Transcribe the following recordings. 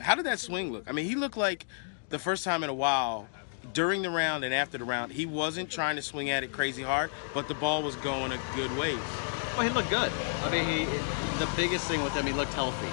How did that swing look? I mean, he looked like the first time in a while during the round and after the round, he wasn't trying to swing at it crazy hard, but the ball was going a good ways. Well, he looked good. I mean, he the biggest thing with him, he looked healthy,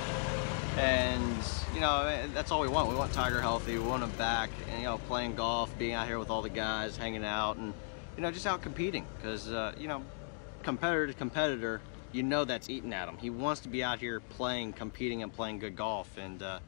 and you know that's all we want. We want Tiger healthy. We want him back, and you know playing golf, being out here with all the guys, hanging out, and you know just out competing. Because uh, you know, competitor to competitor, you know that's eating at him. He wants to be out here playing, competing, and playing good golf, and. Uh,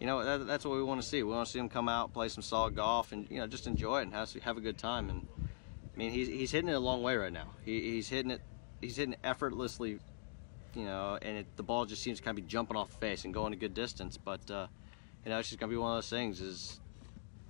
you know that, that's what we want to see. We want to see him come out, play some solid golf, and you know just enjoy it and have, have a good time. And I mean, he's, he's hitting it a long way right now. He, he's hitting it he's hitting it effortlessly, you know, and it, the ball just seems to kind of be jumping off the face and going a good distance. But uh, you know, it's just gonna be one of those things: is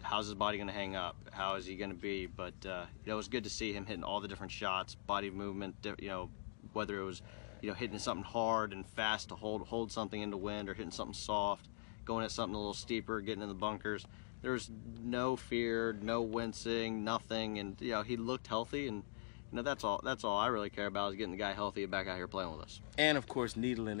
how's his body gonna hang up? How is he gonna be? But uh, you know, it was good to see him hitting all the different shots, body movement. You know, whether it was you know hitting something hard and fast to hold hold something in the wind, or hitting something soft going at something a little steeper, getting in the bunkers. There was no fear, no wincing, nothing, and you know he looked healthy, and you know that's all. That's all I really care about is getting the guy healthy and back out here playing with us. And of course, needling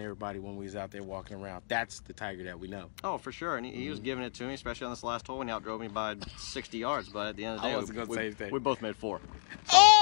everybody when we was out there walking around. That's the Tiger that we know. Oh, for sure, and he, he was mm-hmm. giving it to me, especially on this last hole when he outdrove me by 60 yards. But at the end of the day, we, we, we, both made four. So. Oh.